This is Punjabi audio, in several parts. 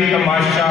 ਕਰੀਏ ਤਮਾਸ਼ਾ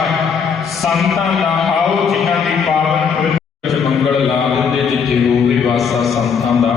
ਸੰਤਾਂ ਦਾ ਆਓ, ਜਿਨ੍ਹਾਂ ਦੀ ਪਾਵਨ ਪਵਿੱਤਰ ਮੰਗਲ ਲਾਭ ਦੇ ਜਿੱਥੇ ਰੂਪ ਵਾਸਾ ਸੰਤਾਂ ਦਾ।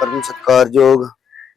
ਪਰਮ ਸਤਿਕਾਰਯੋਗ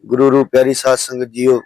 ਗੁਰੂ ਰੂਪ ਪਿਆਰੀ ਸਾਧ ਸੰਗਤ ਜੀਓ,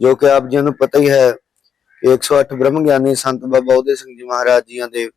ਜੋ ਕਿ ਆਪ ਜੀ ਨੂੰ ਪਤਾ ਹੀ ਹੈ ਕਿ 108 ਬ੍ਰਹਮ ਗਿਆਨੀ ਸੰਤ ਬਾਬਾ ਉਦੇ ਸਿੰਘ ਜੀ ਮਹਾਰਾਜ ਜੀਆਂ ਦੇ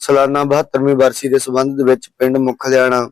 ਸਾਲਾਨਾ 72ਵੀਂ ਬਰਸੀ ਦੇ ਸੰਬੰਧ ਦੇ ਵਿੱਚ ਪਿੰਡ ਮੁੱਖ ਹਰਿਆਣਾ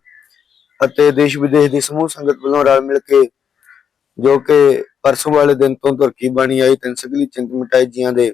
ਅਤੇ ਦੇਸ਼ ਵਿਦੇਸ਼ ਦੀ ਸਮੂਹ ਸੰਗਤ ਵੱਲੋਂ ਰਲ ਮਿਲ ਕੇ ਜੋ ਕਿ ਪਰਸੋਂ ਵਾਲੇ ਦਿਨ ਤੋਂ ਤੁਰਕੀ ਬਾਣੀ ਆਈ, ਤਿੰਨ ਚਿੰਤ ਮਿਟਾਈ ਜੀਆਂ ਦੇ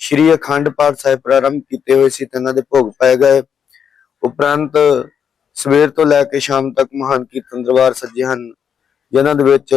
ਸ਼੍ਰੀ ਅਖੰਡ ਪਾਠ ਸਾਹਿਬ ਪ੍ਰਾਰੰਭ ਕੀਤੇ ਹੋਏ ਸੀ ਤੇ ਇਹਨਾਂ ਦੇ ਭੋਗ ਪਾਏ ਗਏ। ਉਪਰੰਤ ਸਵੇਰ ਤੋਂ ਲੈ ਕੇ ਸ਼ਾਮ ਤੱਕ ਮਹਾਨ ਕੀਰਤਨ ਦਰਬਾਰ ਸੱਜੇ ਹਨ, ਜਿਨ੍ਹਾਂ ਦੇ ਵਿੱਚ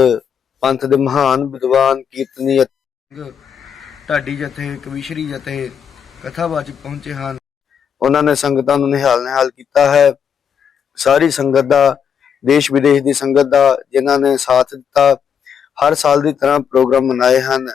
ਪੰਥ ਦੇ ਮਹਾਨ ਵਿਦਵਾਨ, ਕੀਰਤਨੀ ਢਾਡੀ ਜਥੇ, ਕਵੀਸ਼ਰੀ ਜਥੇ ਕਥਾਵਾਚਕ ਪਹੁੰਚੇ ਹਨ। ਉਹਨਾਂ ਨੇ ਸੰਗਤਾਂ ਨੂੰ ਨਿਹਾਲ ਨਿਹਾਲ ਕੀਤਾ ਹੈ। ਸਾਰੀ ਸੰਗਤ ਦਾ, ਦੇਸ਼ ਵਿਦੇਸ਼ ਦੀ ਸੰਗਤ ਦਾ, ਜਿਨ੍ਹਾਂ ਨੇ ਸਾਥ ਦਿੱਤਾ, ਹਰ ਸਾਲ ਦੀ ਤਰ੍ਹਾਂ ਪ੍ਰੋਗਰਾਮ ਮਨਾਏ ਹਨ।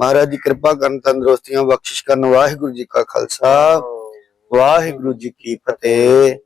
ਮਹਾਰਾਜ ਦੀ ਕਿਰਪਾ ਕਰਨ, ਤੰਦਰੁਸਤੀਆਂ ਬਖਸ਼ਿਸ਼ ਕਰਨ। ਵਾਹਿਗੁਰੂ ਜੀ ਕਾ ਖਾਲਸਾ, ਵਾਹਿਗੁਰੂ ਜੀ ਕੀ ਫਤਿਹ।